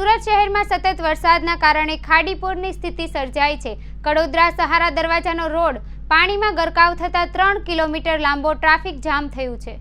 સુરત શહેરમાં સતત વરસાદના કારણે ખાડીપુરની સ્થિતિ સર્જાઈ છે. કડોદરા સહારા દરવાજાનો રોડ પાણીમાં ગરકાવ થતા ત્રણ કિલોમીટર લાંબો ટ્રાફિક જામ થયું છે.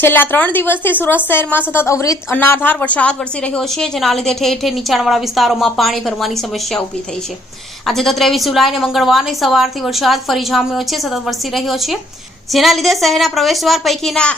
છેલ્લા ત્રણ દિવસથી સુરત શહેરમાં સતત અવિરત અનાધાર વરસાદ વરસી રહ્યો છે, જેના લીધે ઠેર ઠેર નીચાણવાળા વિસ્તારોમાં પાણી ભરવાની સમસ્યા ઊભી થઈ છે. આજે તો ત્રેવીસ જુલાઈને મંગળવારની સવારથી વરસાદ ફરી જામ્યો છે, સતત વરસી રહ્યો છે. જેના લીધે શહેરના પ્રવેશદ્વાર પૈકીના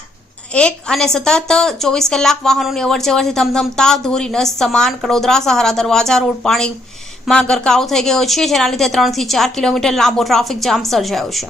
એક અને સતત ચોવીસ કલાક વાહનોની અવરજવરથી ધમધમતા, ધોરી, નસ, સમાન, કડોદરા, સહારા, દરવાજા, રોડ, પાણીમાં ગરકાવ થઈ ગયો છે, જેના લીધે ત્રણથી ચાર કિલોમીટર લાંબો ટ્રાફિક જામ સર્જાયો છે.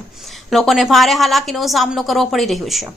લોકોને ભારે હાલાકીનો સામનો કરવો પડી રહ્યો છે.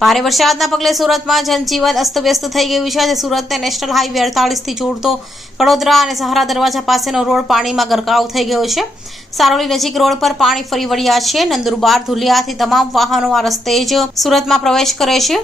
ભારે વરસાદના પગલે સુરતમાં જનજીવન અસ્તવ્યસ્ત થઈ ગયું છે આજે સુરતને નેશનલ હાઈવે અડતાળીસથી જોડતો કડોદરા અને સહારા દરવાજા પાસેનો રોડ પાણીમાં ગરકાવ થઈ ગયો છે. સારોલી નજીક રોડ પર પાણી ફરી વળ્યા છે. નંદુરબાર, ધુલિયાથી તમામ વાહનો આ રસ્તે જ સુરતમાં પ્રવેશ કરે છે.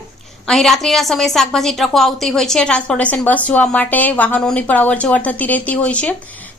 અહીં રાત્રિના સમયે શાકભાજી, ટ્રકો આવતી હોય છે. ટ્રાન્સપોર્ટેશન બસ જોવા માટે વાહનોની પણ અવરજવર થતી રહેતી હોય છે.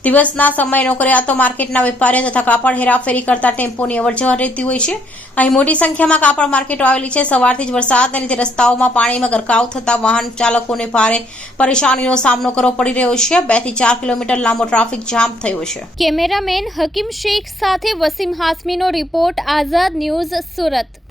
દિવસના સમયે નોકરિયાતો માર્કેટના વેપારીઓ તથા કાપડ હેરાફેરી કરતા ટેમ્પોની અવરજવર રહેતી હોય છે. અહીં મોટી સંખ્યામાં કાપડ માર્કેટો આવેલી છે. સવારથી જ વરસાદને લીધે રસ્તાઓમાં પાણીમાં ગરકાવ થતા વાહન ચાલકોને ભારે પરેશાનીનો સામનો કરવો પડી રહ્યો છે. બેથી ચાર કિલોમીટર લાંબો ટ્રાફિક જામ થયો છે. કેમેરામેન હકીમ શેખ સાથે વસીમ હાસમીનો રિપોર્ટ, આઝાદ ન્યૂઝ સુરત.